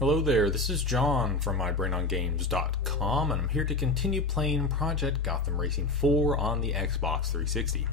Hello there, this is John from MyBrainOnGames.com, and I'm here to continue playing Project Gotham Racing 4 on the Xbox 360.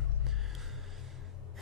I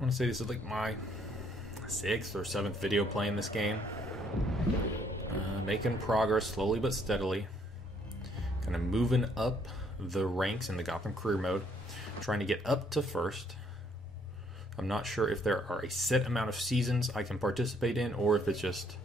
want to say this is like my sixth or seventh video playing this game. Uh, making progress slowly but steadily. Kind of moving up the ranks in the Gotham career mode. Trying to get up to first. I'm not sure if there are a set amount of seasons I can participate in or if it's just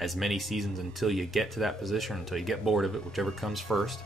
as many seasons until you get to that position, until you get bored of it, whichever comes first.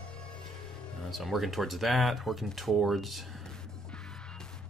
Uh, so I'm working towards that, working towards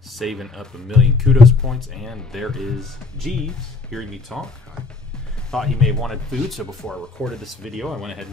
saving up a million kudos points, and there is Jeeves hearing me talk. I thought he may have wanted food, so before I recorded this video, I went ahead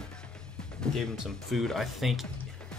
and gave him some food. I think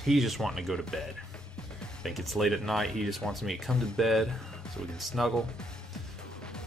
he's just wanting to go to bed. I think it's late at night. He just wants me to come to bed so we can snuggle,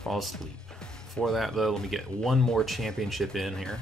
fall asleep. Before that, though, let me get one more championship in here.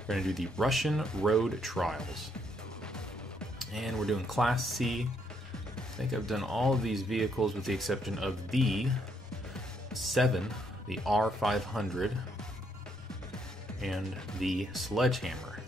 We're going to do the Russian Road Trials. And we're doing Class C. I think I've done all of these vehicles with the exception of the 7, the R500, and the Sledgehammer.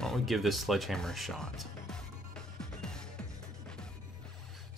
Why don't we give this Sledgehammer a shot?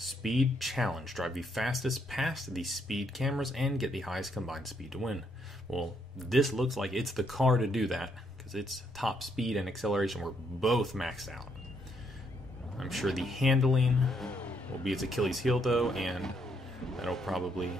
Speed Challenge. Drive the fastest past the speed cameras and get the highest combined speed to win. Well, this looks like it's the car to do that because its top speed and acceleration were both maxed out. I'm sure the handling will be its Achilles heel though, and that'll probably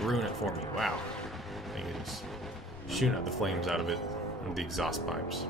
ruin it for me. Wow. I think it's shooting out the flames out of it with the exhaust pipes.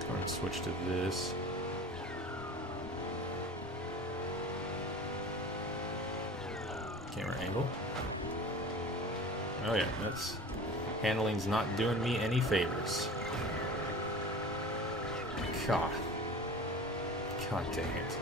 I'm going to switch to this. Camera angle. Oh yeah, that's handling's not doing me any favors. God. God dang it.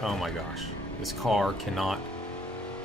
Oh my gosh. This car cannot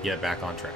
get back on track.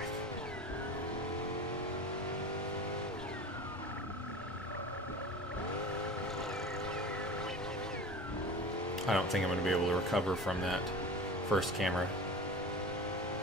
I don't think I'm going to be able to recover from that first camera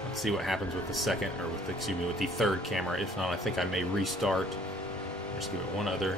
Let's see what happens with the second, or with, excuse me, with the third camera. If not, I think I may restart. Just give it one other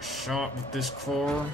shot with this car.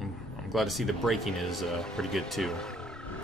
I'm, I'm glad to see the braking is uh, pretty good too.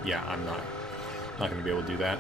Yeah, I'm not not going to be able to do that.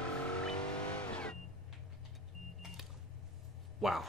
Wow.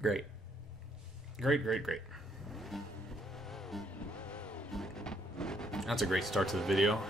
Great. Great, great, great. That's a great start to the video.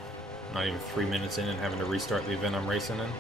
Not even three minutes in and having to restart the event I'm racing in.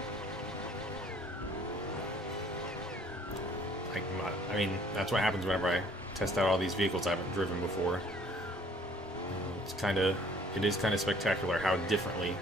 I mean, that's what happens whenever I test out all these vehicles I haven't driven before. It's kind of, it is kind of spectacular how differently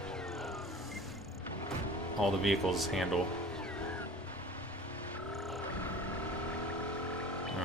all the vehicles handle.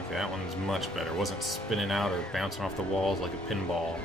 Okay, that one's much better. Wasn't spinning out or bouncing off the walls like a pinball.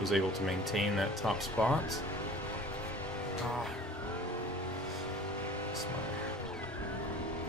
Was able to maintain that top spot. Ah.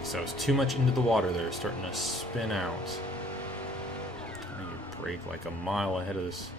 So it's too much into the water there, starting to spin out. I need to like a mile ahead of this.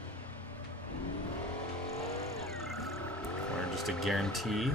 Corner just a guarantee.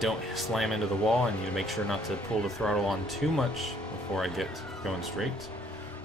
Don't slam into the wall. I need to make sure not to pull the throttle on too much before I get going straight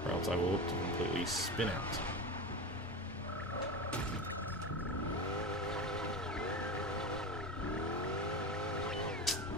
or else I will completely spin out.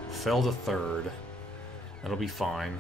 Fell to third. That'll be fine.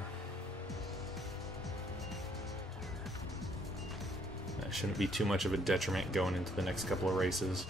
That shouldn't be too much of a detriment going into the next couple of races.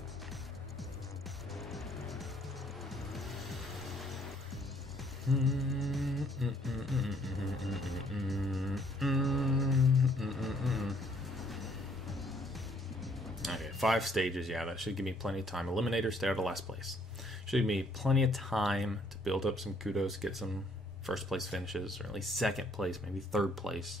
Five stages, yeah, that should give me plenty of time. Eliminator, stay out of last place. Should give me plenty of time to build up some kudos, get some first place finishes, or at least second place, maybe third place.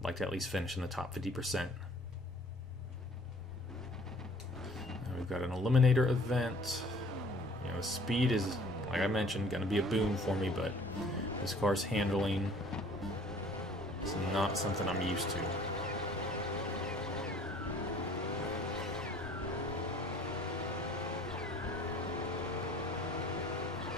I'd like to at least finish in the top 50%. we've got an eliminator event. You know, speed is, like I mentioned, going to be a boon for me, but This car's handling is not something I'm used to.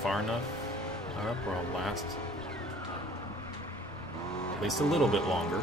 Far enough up where I'll last at least a little bit longer.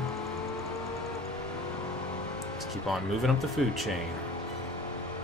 Let's keep on moving up the food chain.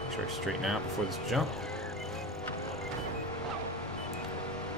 Make sure I straighten out before this jump.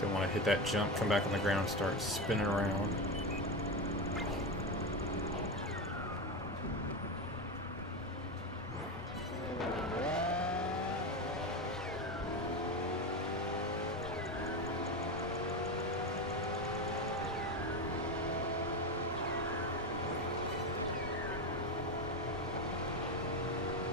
Don't want to hit that jump, come back on the ground, start spinning around.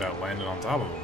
About landed on top of him.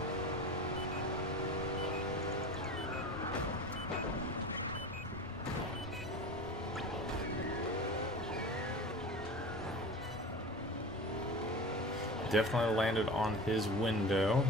Definitely landed on his window.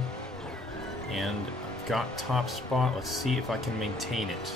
And I've got top spot. Let's see if I can maintain it.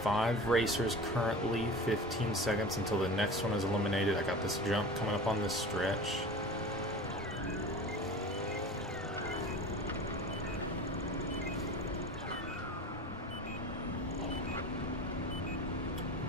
Five racers currently, 15 seconds until the next one is eliminated. I got this jump coming up on this stretch.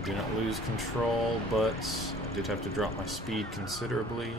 Didn't lose control, but I did have to drop my speed considerably.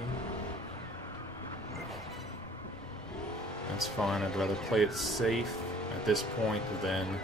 That's fine. I'd rather play it safe at this point than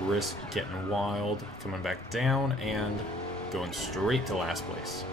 risk getting wild, coming back down, and going straight to last place.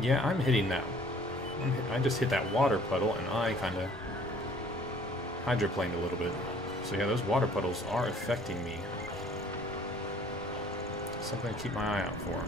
Yeah, I'm hitting that I just hit that water puddle and I kind of hydroplaned a little bit. So yeah, those water puddles are affecting me. Something to keep my eye out for.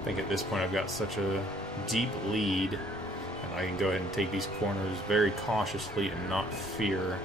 I think at this point I've got such a deep lead and I can go ahead and take these corners very cautiously and not fear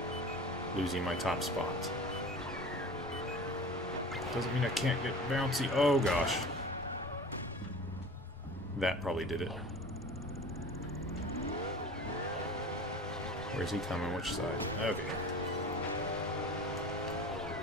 losing my top spot. Doesn't mean I can't get bouncy. Oh, gosh. That probably did it. Where's he coming? Which side? Okay.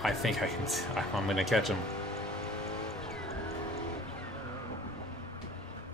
I think I can... I'm gonna catch him.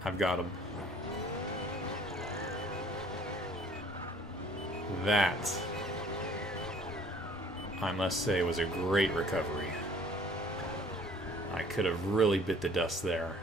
I've got him. That, I must say, was a great recovery. I could have really bit the dust there.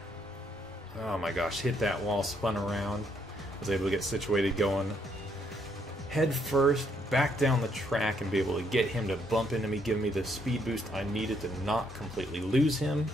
Oh my gosh, hit that wall, spun around. Was able to get situated going head first, back down the track, and be able to get him to bump into me, give me the speed boost I needed to not completely lose him.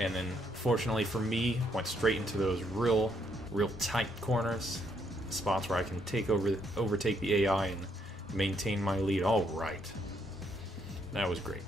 And then, fortunately for me, went straight into those real, real tight corners, spots where I can take over, overtake the AI and maintain my lead. All right, that was great,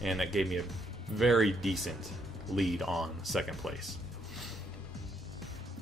and that gave me a very decent lead on second place.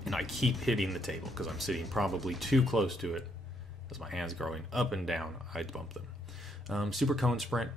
And I keep hitting the table because I'm sitting probably too close to it as my hands growing up and down, I bump them. Um, super cone sprint,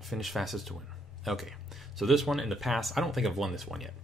finish fastest to win. Okay, so this one in the past, I don't think I've won this one yet.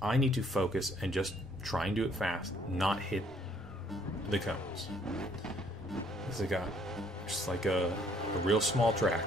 I need to focus and just try and do it fast, not hit the cones. This has got just like a, a real small track.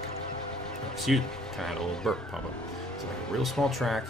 Excuse me kind of had a little burp pop up. It's like a real small track.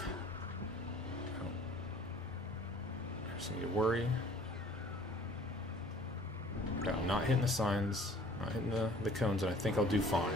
I just need to worry about not hitting the signs, not hitting the, the cones, and I think I'll do fine.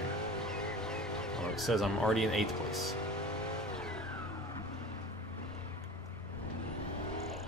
It says I'm already in 8th place.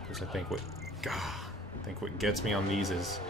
Because I think what, God, I think what gets me on these is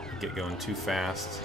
I get going too fast.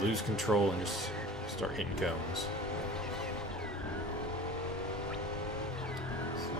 lose control and just start hitting cones.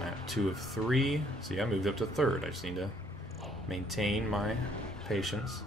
I'm two of three. See, I moved up to third. I just need to maintain my patience.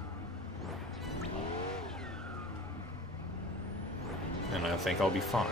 And I think I'll be fine.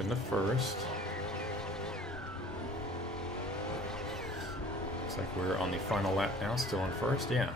In the first. Looks like we're on the final lap now, still in first. Yeah.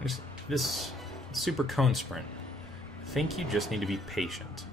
There's this super cone sprint. I think you just need to be patient.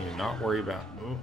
You not worry about ooh,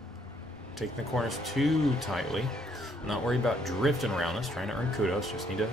taking the corners too tightly. Not worry about drifting around us, trying to earn kudos. Just need to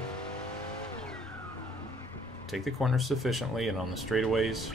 take the corners sufficiently, and on the straightaways,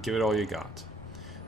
give it all you got.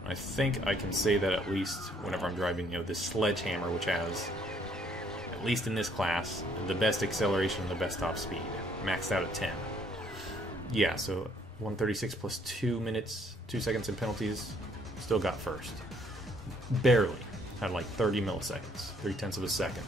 I think I can say that at least whenever I'm driving, you know, this sledgehammer, which has, at least in this class, the best acceleration and the best top speed, maxed out at 10. Yeah, so 136 plus 2 minutes, 2 seconds in penalties, still got first. Barely. Had like 30 milliseconds, 3 tenths of a second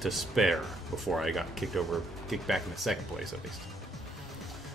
to spare before I got kicked over, kicked back into second place at least.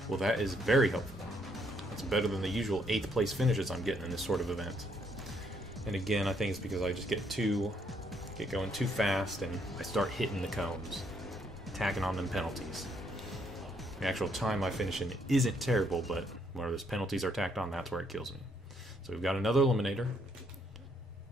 Well, that is very helpful. That's better than the usual eighth place finishes I'm getting in this sort of event. And again, I think it's because I just get too, get going too fast and I start hitting the cones, tacking on them penalties. The actual time I finish in isn't terrible, but where those penalties are tacked on, that's where it kills me. So we've got another eliminator.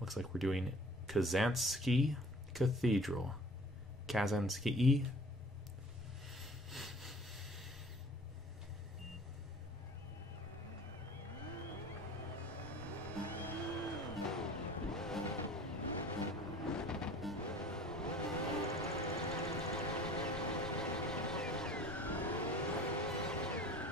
Looks like we're doing Kazansky Cathedral. Kazansky.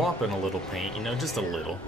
Swapping a little paint, you know, just a little.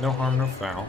No harm, no foul.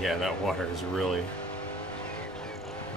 Yeah, that water is really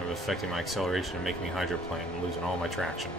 affecting my acceleration and making me hydroplane and losing all my traction.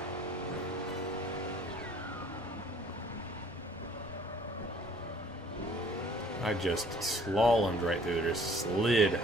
I just slalomed right through there, slid,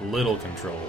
little control.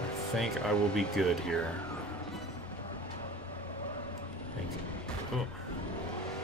I think I will be good here. Think. Oh.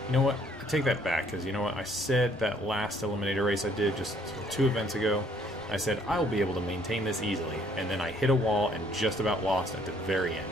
You know what? I take that back because you know what? I said that last eliminator race I did just two events ago. I said I'll be able to maintain this easily, and then I hit a wall and just about lost at the very end.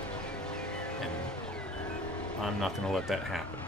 And I'm not going to let that happen.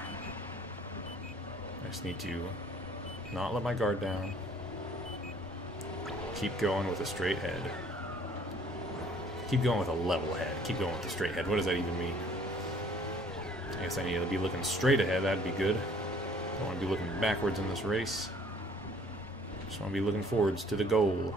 I just need to not let my guard down. Keep going with a straight head. Keep going with a level head. Keep going with a straight head. What does that even mean? I guess I need to be looking straight ahead. That'd be good. Don't want to be looking backwards in this race. Want to be looking forwards to the goal.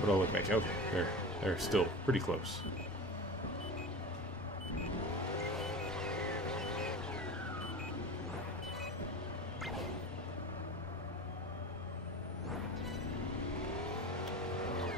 But I'll look back. Okay, they're, they're still pretty close.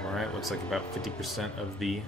Alright, looks like about 50% of the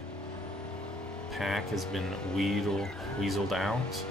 pack has been weedle, weaseled out.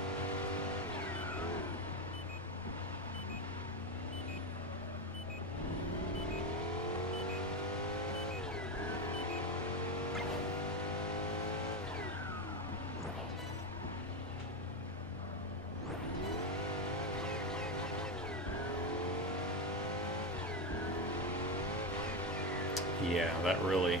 Yeah, that really,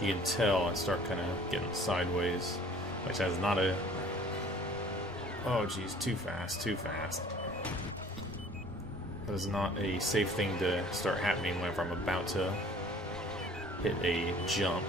you can tell I start kind of getting sideways, which has not a, oh geez, too fast, too fast. That is not a safe thing to start happening whenever I'm about to hit a jump.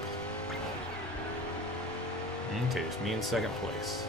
Okay, it's me in second place.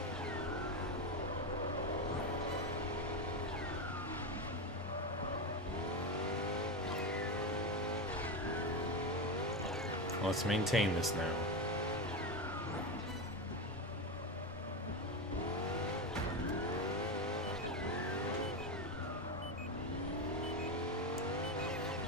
Let's maintain this now.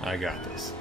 I got this.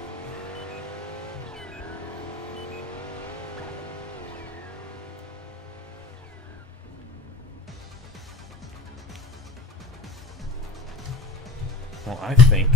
Well, I think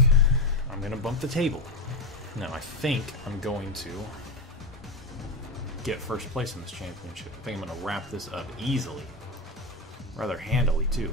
I'm going to bump the table. Now, I think I'm going to get first place in this championship. I think I'm going to wrap this up easily. Rather handily, too.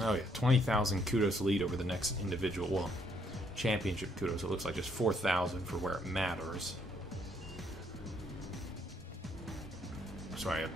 Oh yeah, 20,000 kudos lead over the next individual, well, championship kudos. It looks like just 4,000 for where it matters. So I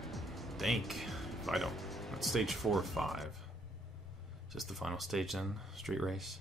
think, if I don't, that's stage 4 or 5. Is this the final stage then? Street race?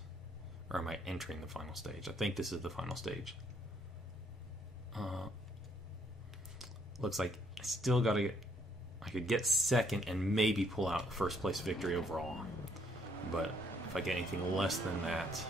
Or am I entering the final stage? I think this is the final stage. Uh, looks like I still gotta get, I could get second and maybe pull out first place victory overall. But if I get anything less than that,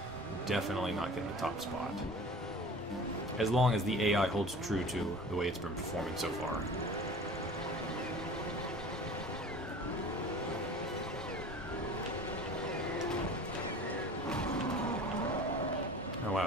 definitely not getting the top spot. As long as the AI holds true to the way it's been performing so far.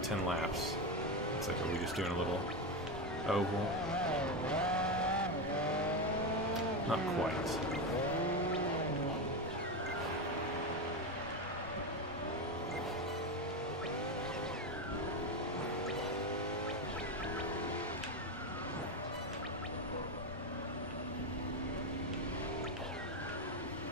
Wow, 10 laps. Looks like are we just doing a little oval? Not quite.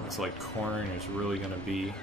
Looks like cornering is really going to be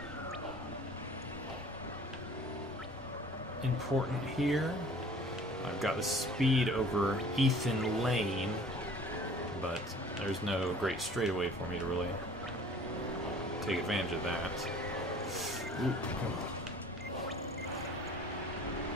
important here. I've got the speed over Ethan Lane, but there's no great straightaway for me to really take advantage of that.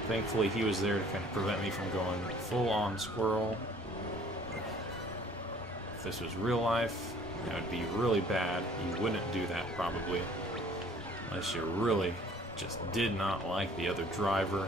Thankfully, he was there to kind of prevent me from going full-on squirrel. If this was real life, that would be really bad. You wouldn't do that, probably. Unless you're really just did not like the other driver.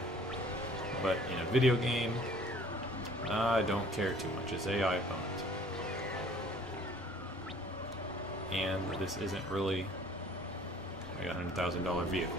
But in a video game, I don't care too much. It's AI opponent. And this isn't really a $100,000 vehicle.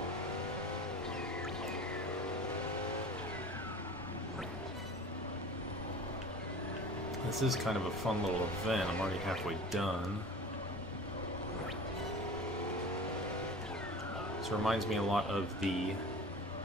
This is kind of a fun little event. I'm already halfway done. This reminds me a lot of the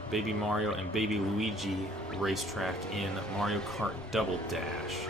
Baby Mario and Baby Luigi racetrack in Mario Kart Double Dash.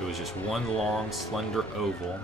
It was just one long, slender oval,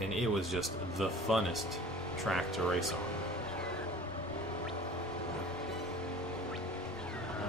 and it was just the funnest track to race on.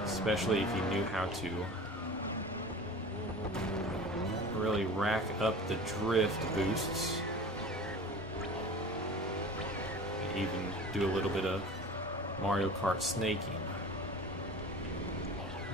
Especially if you knew how to really rack up the drift boosts. Even do a little bit of Mario Kart snaking.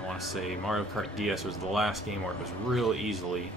I want to say Mario Kart DS was the last game where it was real easily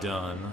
done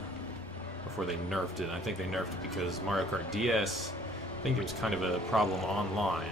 before they nerfed it. I think they nerfed it because Mario Kart DS, I think it was kind of a problem online.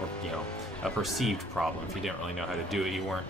Or, you know, a perceived problem. If you didn't really know how to do it, you weren't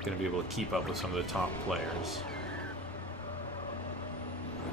going to be able to keep up with some of the top players.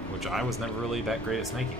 Which I was never really that great at snaking.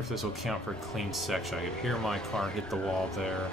Wonder if this will count for a clean section. I could hear my car hit the wall there.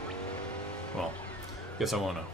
Well, guess I won't know.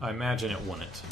I imagine it wouldn't.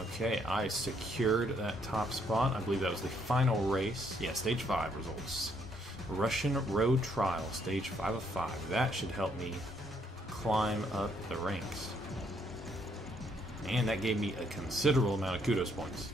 Okay, I secured that top spot. I believe that was the final race. Yeah, stage 5 results. Russian Road Trial, stage 5 of 5. That should help me climb up the ranks. And that gave me a considerable amount of kudos points.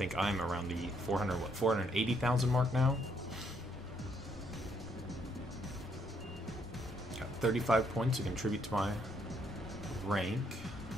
Think I'm around the 400, what, 480,000 mark now? Got 35 points to contribute to my rank.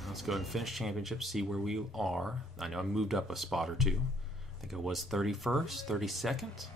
Let's go ahead and finish championship, see where we are. I know I moved up a spot or two. I think I was 31st, 32nd.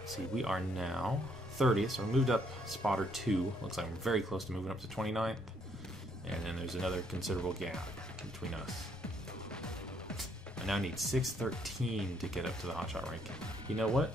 Let's see, we are now 30th, so I moved up spot or two. Looks like I'm very close to moving up to 29th. And then there's another considerable gap between us. I now need 613 to get up to the hotshot rank. You know what?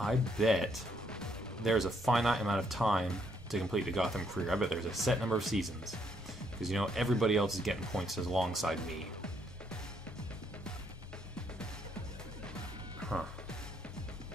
I bet there's a finite amount of time to complete the Gotham career. I bet there's a set number of seasons. Because, you know, everybody else is getting points alongside me. Huh.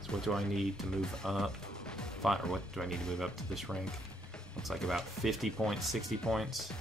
So what do I need to move up? Five, or what do I need to move up to this rank? Looks like about 50 points, 60 points.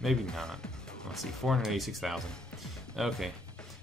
Maybe not. Let's see, 486,000. Okay,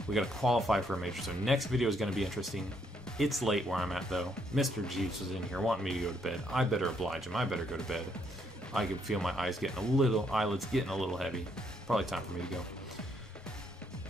we gotta qualify for a major, so next video is gonna be interesting. It's late where I'm at though. Mr. Jeeves was in here wanting me to go to bed. I better oblige him. I better go to bed. I can feel my eyes getting a little, eyelids getting a little heavy. Probably time for me to go.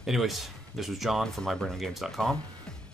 Anyways, this was John from mybrainongames.com.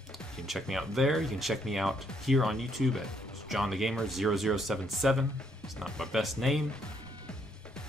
You can check me out there. You can check me out here on YouTube at John the Gamer 0077. It's not my best name.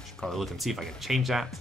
Should probably look and see if I can change that,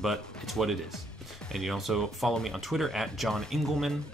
but it's what it is. And you can also follow me on Twitter at John Engelman.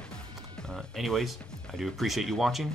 Uh, anyways, I do appreciate you watching.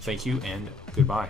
Thank you and goodbye.